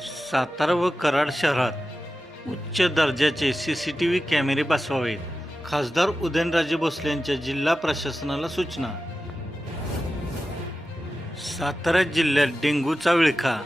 सातारा व कराड शहरात उच्च दर्जाचे सी सी टी व्ही कॅमेरे बसवावेत. खासदार उदयनराजे भोसले यांच्या जिल्हा प्रशासनाला सूचना. सातारा जिल्ह्यात डेंग्यूचा विळखा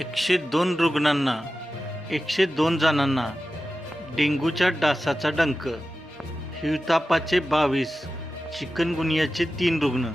एकशे दोन रुग्णांना एकशे दोन जणांना डेंग्यूच्या डासाचा डंक हिवतापाचे बावीस चिकनगुनियाचे तीन रुग्ण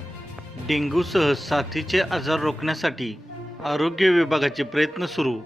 डेंग्यूसह साथीचे आजार रोखण्यासाठी आरोग्य विभागाचे प्रयत्न सुरू.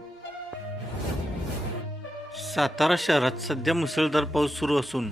सातारा शहरात सध्या मुसळधार पाऊस सुरू असून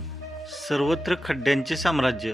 सर्वत्र खड्ड्यांचे साम्राज्य.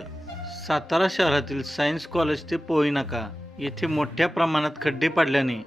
सातारा शहरातील सायन्स कॉलेज ते पोईनाका येथे मोठ्या प्रमाणात खड्डे पडल्याने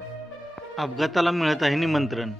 अपघाताला मिळत आहे निमंत्रण.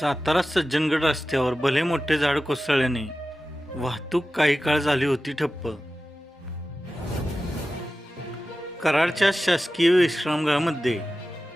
सातारा सज्जनगड रस्त्यावर भले मोठे झाड कोसळल्याने वाहतूक काही काळ झाली होती ठप्प. कराडच्या शासकीय विश्रामगृहामध्ये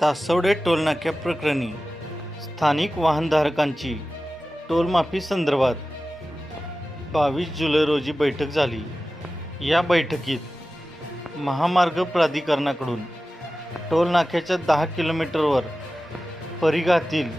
तासवडे टोलनाक्या प्रकरणी स्थानिक वाहनधारकांची टोलमाफी संदर्भात बावीस जुलै रोजी बैठक झाली. या बैठकीत महामार्ग प्राधिकरणाकडून टोलनाक्याच्या दहा किलोमीटरवर परिघातील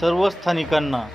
सर्व स्थानिकांना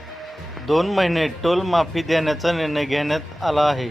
दोन महिने टोल माफी देण्याचा निर्णय घेण्यात आला आहे.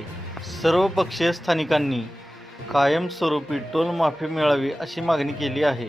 सर्व पक्षीय स्थानिकांनी कायमस्वरूपी टोल माफी मिळावी अशी मागणी केली आहे.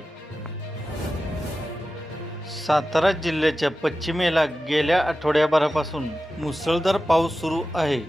सातारा जिल्ह्याच्या पश्चिमेला गेल्या आठवड्याभरापासून मुसळधार पाऊस सुरू आहे.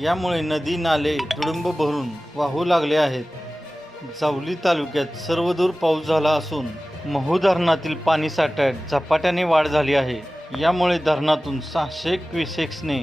यामुळे नदी नाले तुडुंब भरून वाहू लागले आहेत. जावली तालुक्यात सर्वदूर पाऊस झाला असून महू धरणातील पाणी साठ्यात झपाट्याने वाढ झाली आहे. यामुळे धरणातून सहाशे क्विसेक्सने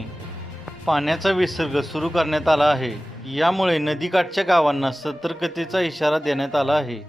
पाण्याचा विसर्ग सुरू करण्यात आला आहे. यामुळे नदीकाठच्या गावांना सतर्कतेचा इशारा देण्यात आला आहे.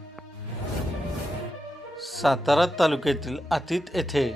सातारा तालुक्यातील आतीत येथे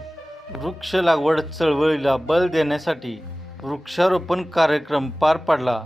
वृक्ष लागवड चळवळीला बल देण्यासाठी वृक्षारोपण कार्यक्रम पार पडला.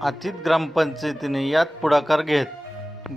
आतीत ग्रामपंचायतीने यात पुढाकार घेत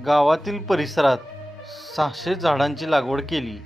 गावातील परिसरात सहाशे झाडांची लागवड केली.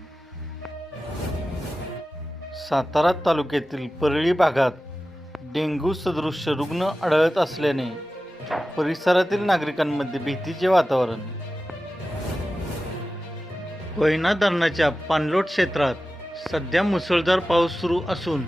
सातारा तालुक्यातील परळी भागात डेंग्यू सदृश्य रुग्ण आढळत असल्याने परिसरातील नागरिकांमध्ये भीतीचे वातावरण. कोयना धरणाच्या पाणलोट क्षेत्रात सध्या मुसळधार पाऊस सुरू असून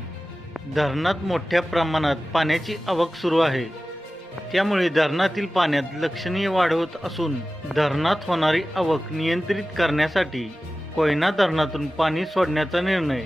धरणात मोठ्या प्रमाणात पाण्याची आवक सुरू आहे. त्यामुळे धरणातील पाण्यात लक्षणीय वाढ होत असून धरणात होणारी आवक नियंत्रित करण्यासाठी कोयना धरणातून पाणी सोडण्याचा निर्णय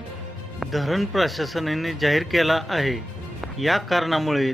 धरण प्रशासनाने जाहीर केला आहे. या कारणामुळे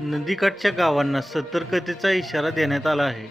नदीकाठच्या गावांना सतर्कतेचा इशारा देण्यात आला आहे.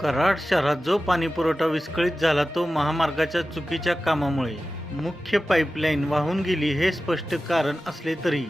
कराड शहरात जो पाणीपुरवठा विस्कळीत झाला तो महामार्गाच्या चुकीच्या कामामुळे. मुख्य पाईपलाईन वाहून गेली हे स्पष्ट कारण असले तरी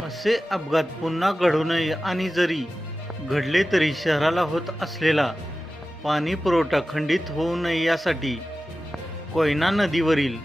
असे अपघात पुन्हा घडू नये आणि जरी घडले तरी शहराला होत असलेला पाणी पुरवठा खंडित होऊ नये यासाठी कोयना नदीवरील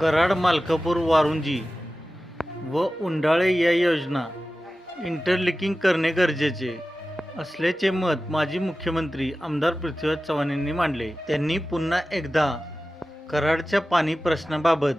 कराड मालकापूर वारुंजी व उंडाळे या योजना इंटरलिकिंग करणे गरजेचे असल्याचे मत माजी मुख्यमंत्री आमदार पृथ्वीराज चव्हाण यांनी मांडले. त्यांनी पुन्हा एकदा कराडच्या पाणी प्रश्नाबाबत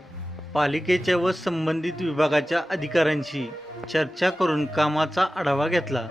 पालिकेच्या व संबंधित विभागाच्या अधिकाऱ्यांशी चर्चा करून कामाचा आढावा घेतला.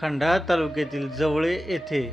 खंडाळा तालुक्यातील जवळे येथे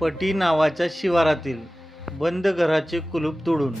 पटी नावाच्या शिवारातील बंद घराचे कुलूप तोडून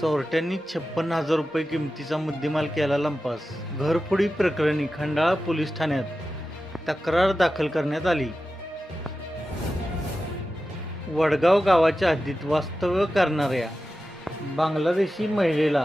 चोरट्यांनी छप्पन्न हजार रुपये किमतीचा मुद्देमाल केला लंपास. घरफोडी प्रकरणी खंडाळा पोलीस ठाण्यात तक्रार दाखल करण्यात आली. वडगाव गावाच्या हद्दीत वास्तव्य करणाऱ्या बांगलादेशी महिलेला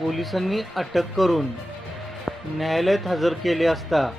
पोलिसांनी अटक करून न्यायालयात हजर केले असता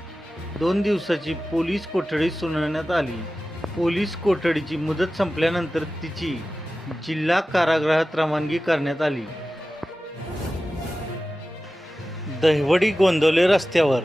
दोन दिवसाची पोलीस कोठडी सुनावण्यात आली. पोलीस कोठडीची मुदत संपल्यानंतर तिची जिल्हा कारागृहात रवानगी करण्यात आली. दहिवडी गोंदवले रस्त्यावर.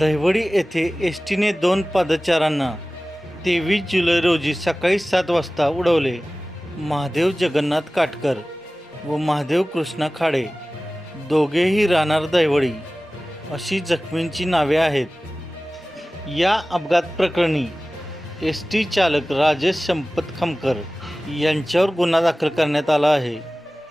दहिवडी येथे एस टीने दोन पादचारांना तेवीस जुलै रोजी सकाळी सात वाजता उडवले. महादेव जगन्नाथ काटकर व महादेव कृष्णा खाडे दोघेही राहणार दहिवडी अशी जखमींची नावे आहेत. या अपघात प्रकरणी एस टी चालक राजेश संपत खमकर यांच्यावर गुन्हा दाखल करण्यात आला आहे.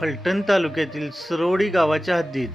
फलटण तालुक्यातील सरवडी गावाच्या हद्दीत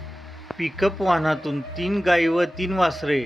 पिकअप वाहनातून तीन गायी व तीन वासरे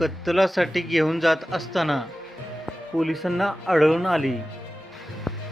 कत्तलासाठी घेऊन जात असताना पोलिसांना आढळून आली.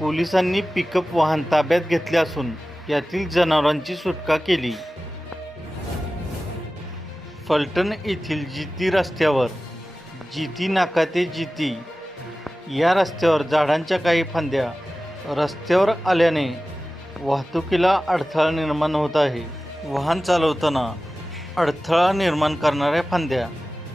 पोलिसांनी पिकअप वाहन ताब्यात घेतले असून यातील जनावरांची सुटका केली. फलटण येथील जिती रस्त्यावर जिती नाका ते जिती या रस्त्यावर झाडांच्या काही फांद्या रस्त्यावर आल्याने वाहतुकीला अडथळा निर्माण होत आहे. वाहन चालवताना अडथळा निर्माण करणाऱ्या फांद्या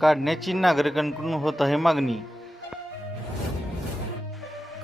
काढण्याची नागरिकांकडून होत आहे मागणी.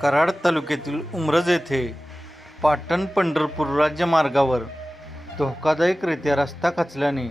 कराड तालुक्यातील उमरज येथे पाटण पंढरपूर राज्यमार्गावर धोकादायकरित्या रस्ता खचल्याने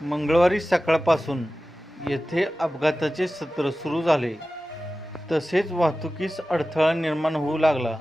मंगळवारी सकाळपासून येथे अपघाताचे सत्र सुरू झाले. तसेच वाहतुकीस अडथळा निर्माण होऊ लागला.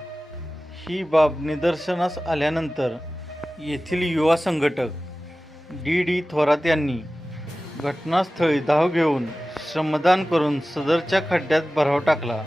ही बाब निदर्शनास आल्यानंतर येथील युवा संघटक डी. डी. थोरात यांनी घटनास्थळी धाव घेऊन श्रमदान करून सदरच्या खड्ड्यात भराव टाकला.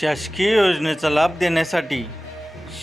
शासकीय योजनेचा लाभ देण्यासाठी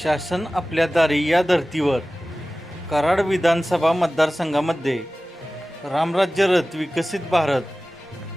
शासन आपल्या दारी या धर्तीवर कराड विधानसभा मतदारसंघामध्ये रामराज्य रथ विकसित भारत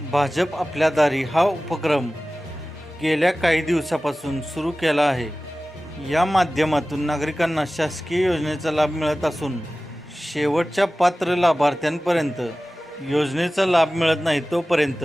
भाजप आपल्या दारी हा उपक्रम गेल्या काही दिवसापासून सुरू केला आहे. या माध्यमातून नागरिकांना शासकीय योजनेचा लाभ मिळत असून शेवटच्या पात्र लाभार्थ्यांपर्यंत योजनेचा लाभ मिळत नाही तोपर्यंत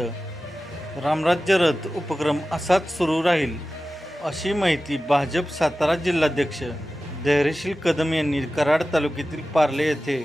रामराज्य रथ उपक्रम असाच सुरू राहील अशी माहिती भाजप सातारा जिल्हाध्यक्ष धैर्यशील कदम यांनी कराड तालुक्यातील पार्ले येथे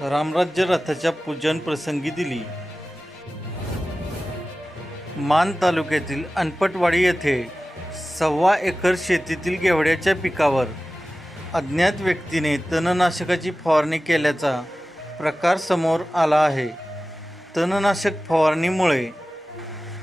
रामराज्य रथाच्या पूजन प्रसंगी दिली. मान तालुक्यातील अनपटवाडी येथे सव्वा एकर शेतीतील गेवड्याच्या पिकावर अज्ञात व्यक्तीने तणनाशकाची फवारणी केल्याचा प्रकार समोर आला आहे. तणनाशक फवारणीमुळे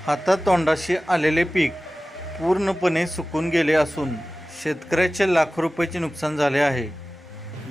हातातोंडाशी आलेले पीक पूर्णपणे सुकून गेले असून शेतकऱ्याचे लाखो रुपयाचे नुकसान झाले आहे.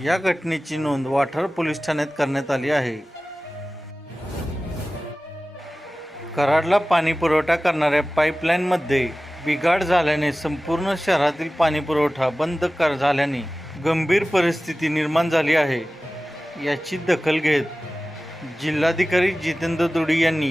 या घटनेची नोंद वाठार पोलीस ठाण्यात करण्यात आली आहे. कराडला पाणी पुरवठा करणाऱ्या पाईपलाईनमध्ये बिघाड झाल्याने संपूर्ण शहरातील पाणी पुरवठा बंद कर झाल्याने गंभीर परिस्थिती निर्माण झाली आहे याची दखल घेत जिल्हाधिकारी जितेंद्र दुडी यांनी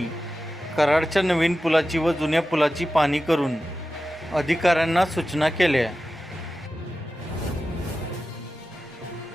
कराडच्या नवीन पुलाची व जुन्या पुलाची पाहणी करून अधिकाऱ्यांना सूचना केल्या.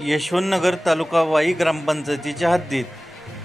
यशवंतनगर तालुका वाई ग्रामपंचायतीच्या हद्दीत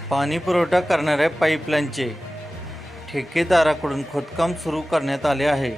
पाणी पुरवठा करणाऱ्या पाईपलाईनचे ठेकेदाराकडून खोदकाम सुरू करण्यात आले आहे.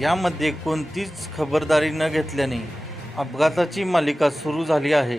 यामध्ये कोणतीच खबरदारी न घेतल्याने अपघाताची मालिका सुरू झाली आहे.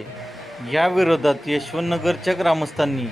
या विरोधात यशवंतनगरच्या ग्रामस्थांनी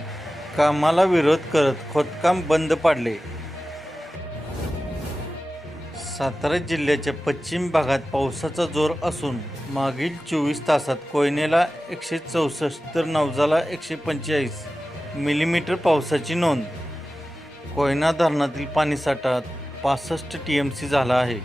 कामाला विरोध करत खोदकाम बंद पाडले. सातारा जिल्ह्याच्या पश्चिम भागात पावसाचा जोर असून मागील चोवीस तासात कोयनेला एकशे चौसष्ट तर नवजाला एकशे पंचेचाळीस मिलीमीटर पावसाची नोंद कोयना धरणातील पाणीसाठा पासष्ट टी एम सी झाला आहे.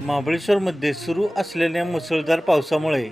महाबळेश्वरमध्ये सुरू असलेल्या मुसळधार पावसामुळे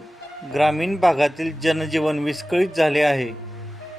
ग्रामीण भागातील जनजीवन विस्कळीत झाले आहे.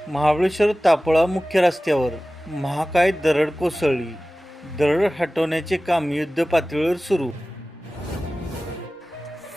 महाबळेश्वर तापोळा मुख्य रस्त्यावर महाकाय दरड कोसळली. दरड हटवण्याचे काम युद्धपातळीवर सुरू.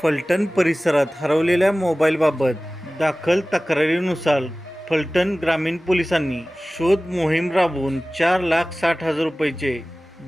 फलटण परिसरात हरवलेल्या मोबाईलबाबत दाखल तक्रारीनुसार फलटण ग्रामीण पोलिसांनी शोध मोहीम राबवून चार लाख साठ हजार रुपयेचे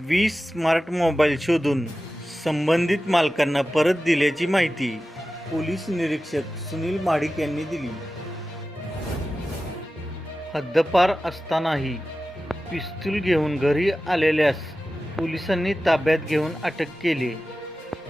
वीस स्मार्ट मोबाईल शोधून संबंधित मालकांना परत दिल्याची माहिती पोलीस निरीक्षक सुनील माडिक यांनी दिली. हद्दपार असतानाही पिस्तूल घेऊन घरी आलेल्यास पोलिसांनी ताब्यात घेऊन अटक केली.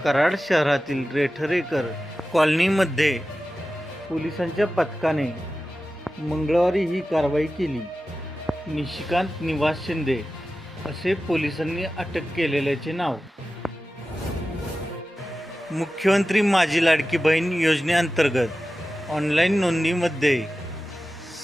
कराड शहरातील रेठरेकर कॉलनीमध्ये पोलिसांच्या पथकाने मंगळवारी ही कारवाई केली. निशिकांत निवास शिंदे असे पोलिसांनी अटक केलेल्याचे नाव. मुख्यमंत्री माझी लाडकी बहीण योजनेअंतर्गत ऑनलाईन नोंदणीमध्ये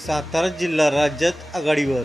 सातारा जिल्हा राज्यात आघाडीवर.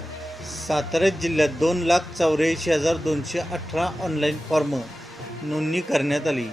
सातारा जिल्ह्यात दोन लाख चौऱ्याऐंशी हजार दोनशे अठरा ऑनलाईन फॉर्म नोंदणी करण्यात आली.